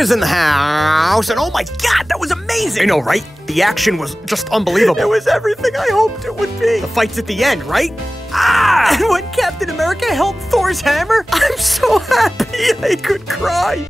In the house, and oh my god, that was amazing! I know, right? The action was just unbelievable. It was everything I hoped it would be. The fights at the end, right? Ah! And when Captain America held Thor's hammer, I'm so happy I could cry.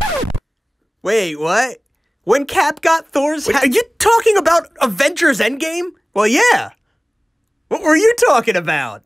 Wait, what? When Cap got Thor's Wait, Are you talking about Avengers Endgame? Well, yeah. What were you talking about?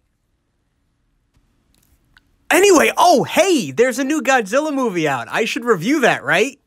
Anyway, oh, hey, there's a new Godzilla movie out. I should review that, right?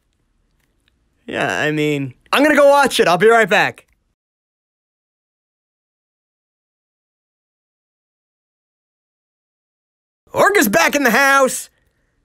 Yeah, I mean, I'm gonna go watch it. I'll be right back. Orga's back in the house.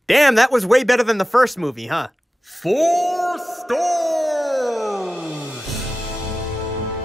Damn, that was way better than the first movie, huh? Four stars!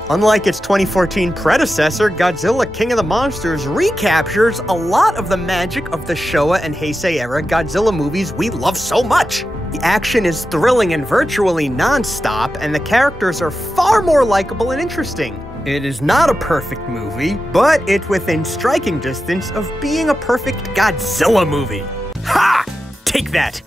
Unlike its 2014 predecessor, Godzilla King of the Monsters recaptures a lot of the magic of the Showa and Heisei era Godzilla movies we love so much. The action is thrilling and virtually non-stop, and the characters are far more likable and interesting. It is not a perfect movie, but it's within striking distance of being a perfect Godzilla movie. Ha! Take that!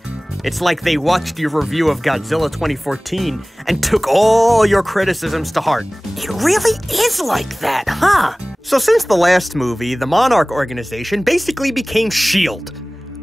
It's like they watched your review of Godzilla 2014 and took all your criticisms to heart. It really is like that, huh? So since the last movie, the Monarch organization basically became S.H.I.E.L.D.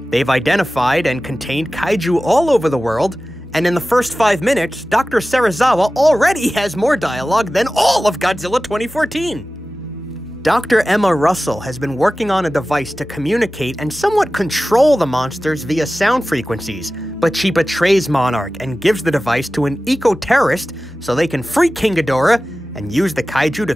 They've identified and contained kaiju all over the world, and in the first five minutes, Dr. Serizawa already has more dialogue than all of Godzilla 2014. Dr. Emma Russell has been working on a device to communicate and somewhat control the monsters via sound frequencies, but she betrays Monarch and gives the device to an eco-terrorist so they can free King Ghidorah and use the kaiju to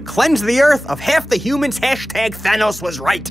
cleanse the earth of half the humans hashtag Thanos was right.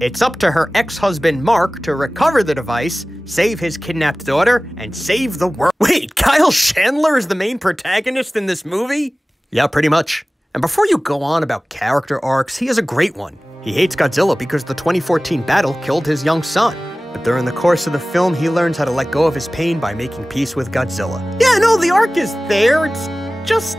It's up to her ex-husband Mark to recover the device, save his kidnapped daughter, and save the world. Wait, Kyle Chandler is the main protagonist in this movie? Yeah, pretty much. And before you go on about character arcs, he has a great one. He hates Godzilla because the 2014 battle killed his young son. But during the course of the film, he learns how to let go of his pain by making peace with Godzilla. Yeah, no, the arc is there. It's just.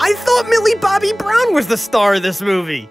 I thought Millie Bobby Brown was the star of this movie.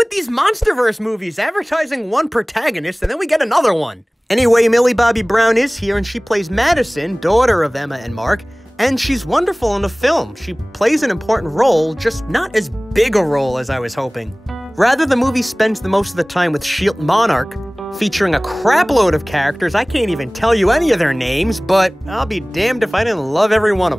With these Monsterverse movies advertising one protagonist and then we get another one? Anyway, Millie Bobby Brown is here and she plays Madison, daughter of Emma and Mark, and she's wonderful in the film. She plays an important role, just not as big a role as I was hoping. Rather, the movie spends the most of the time with Shield Monarch, featuring a crapload of characters. I can't even tell you any of their names, but I'll be damned if I didn't love every one of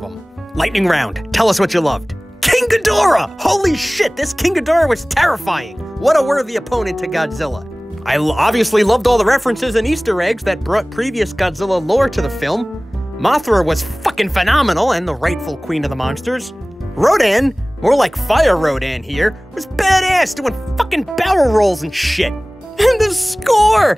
them. Lightning round. Tell us what you loved. King Ghidorah! Holy shit, this King Ghidorah was terrifying. What a worthy opponent to Godzilla. I obviously loved all the references and Easter eggs that brought previous Godzilla lore to the film. Mothra was fucking phenomenal and the rightful queen of the monsters. Rodan, more like Fire Rodan here, was badass doing fucking barrel rolls and shit. And the score!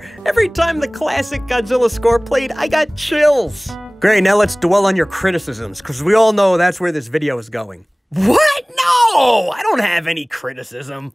Every time the classic Godzilla score played, I got chills. Great, now let's dwell on your criticisms, because we all know that's where this video is going. What? No! I don't have any criticism.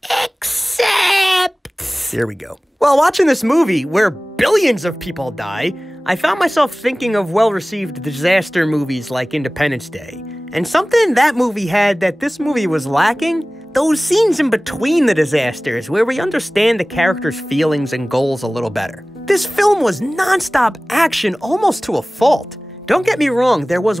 Except... Here we go. While watching this movie, where billions of people die, I found myself thinking of well received disaster movies like Independence Day. And something that movie had that this movie was lacking those scenes in between the disasters where we understand the characters' feelings and goals a little better. This film was nonstop action almost to a fault. Don't get me wrong, there was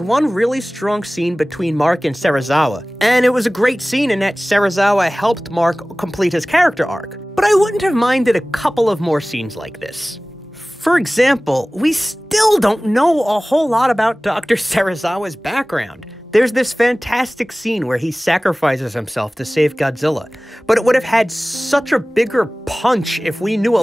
one really strong scene between Mark and Serizawa, and it was a great scene in that Serizawa helped Mark complete his character arc. But I wouldn't have minded a couple of more scenes like this. For example, we still don't know a whole lot about Dr. Serizawa's background. There's this fantastic scene where he sacrifices himself to save Godzilla, but it would have had such a bigger punch if we knew a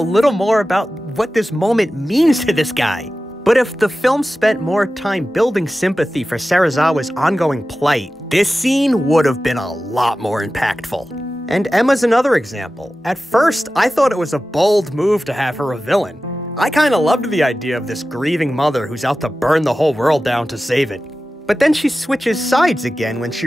little more about what this moment means to this guy. But if the film spent more time building sympathy for Serizawa's ongoing plight, this scene would have been a lot more impactful. And Emma's another example. At first, I thought it was a bold move to have her a villain. I kinda loved the idea of this grieving mother who's out to burn the whole world down to save it. But then she switches sides again when she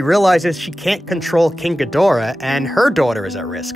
realizes she can't control King Ghidorah and her daughter is at risk.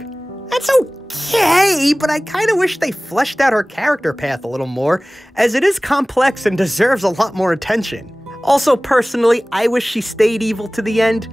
That's okay, but I kinda wish they fleshed out her character path a little more, as it is complex and deserves a lot more attention. Also, personally, I wish she stayed evil to the end.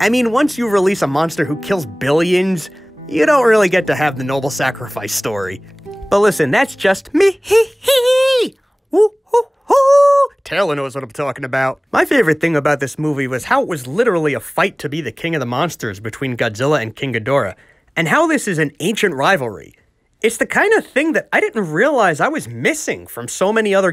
I mean, once you release a monster who kills billions, you don't really get to have the noble sacrifice story. But listen, that's just me. Hee hee. Woo hoo hoo. Taylor knows what I'm talking about. My favorite thing about this movie was how it was literally a fight to be the king of the monsters between Godzilla and King Ghidorah, and how this is an ancient rivalry. It's the kind of thing that I didn't realize I was missing from so many other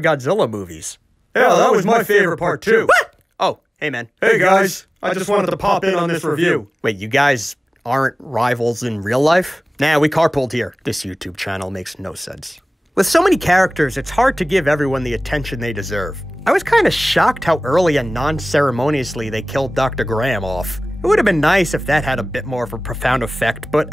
Godzilla movies. Yeah, that was my favorite part too. What? Oh, hey man. Hey guys, I just wanted to pop in on this review. Wait, you guys aren't rivals in real life? Nah, we carpooled here. This YouTube channel makes no sense. With so many characters, it's hard to give everyone the attention they deserve. I was kind of shocked how early and non ceremoniously they killed Dr. Graham off. It would have been nice if that had a bit more of a profound effect, but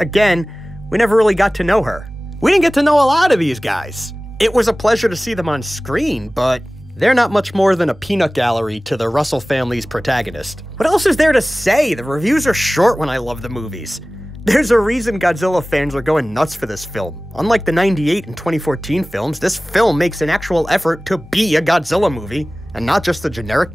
again, we never really got to know her. We didn't get to know a lot of these guys. It was a pleasure to see them on screen, but they're not much more than a peanut gallery to the Russell family's protagonist. What else is there to say? The reviews are short when I love the movies. There's a reason Godzilla fans are going nuts for this film. Unlike the 98 and 2014 films, this film makes an actual effort to be a Godzilla movie, and not just a generic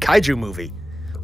kaiju movie.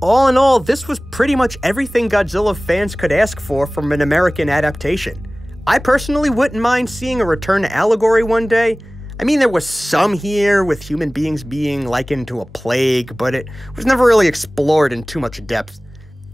All in all, this was pretty much everything Godzilla fans could ask for from an American adaptation. I personally wouldn't mind seeing a return to allegory one day, I mean, there was some here with human beings being likened to a plague, but it was never really explored in too much depth.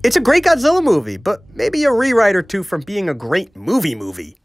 It's a great Godzilla movie, but maybe a rewrite or two from being a great movie movie.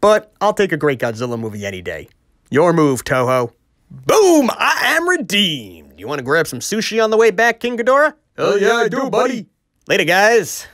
But I'll take a great Godzilla movie any day. Your move, Toho. Boom! I am redeemed! You want to grab some sushi on the way back, King Ghidorah? Hell yeah, I do, buddy. Later, guys.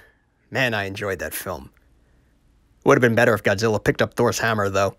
Man, I enjoyed that film. Would have been better if Godzilla picked up Thor's hammer, though.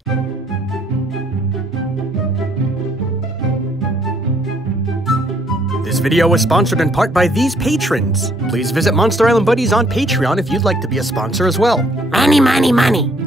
This video was sponsored in part by these patrons. Please visit Monster Island Buddies on Patreon if you'd like to be a sponsor as well. Money, money, money.